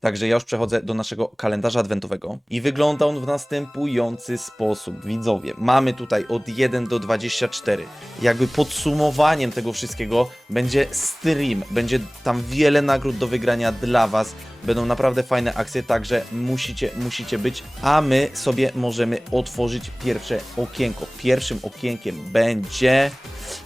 Także ja już przechodzę do naszego kalendarza adwentowego i wygląda on w następujący sposób. Widzowie, mamy tutaj od 1 do 24. Jakby podsumowaniem tego wszystkiego będzie stream. Będzie tam wiele nagród do wygrania dla Was. Będą naprawdę fajne akcje, także musicie, musicie być. A my sobie możemy otworzyć pierwsze okienko. Pierwszym okienkiem będzie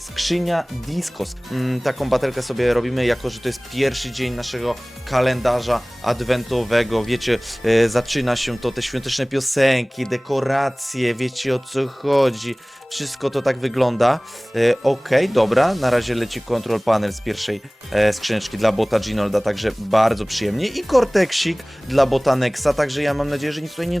skrzynia Discos. Mm, taką batelkę sobie robimy, jako że to jest pierwszy dzień naszego kalendarza adwentowego. Wiecie, e, zaczyna się to, te świąteczne piosenki, dekoracje, wiecie o co chodzi. Wszystko to tak wygląda. E, Okej, dobra, na razie leci control panel z pierwszej e, skrzyneczki dla bota Ginolda, także bardzo przyjemnie. I Cortexik dla bota Nexa, także ja mam nadzieję, że nic tutaj nie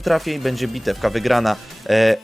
trafię i będzie bitewka wygrana. E,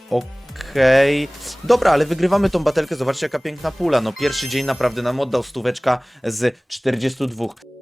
Okej. Dobra, ale wygrywamy tą batelkę. Zobaczcie, jaka piękna pula. No, pierwszy dzień naprawdę nam oddał stóweczka z 42.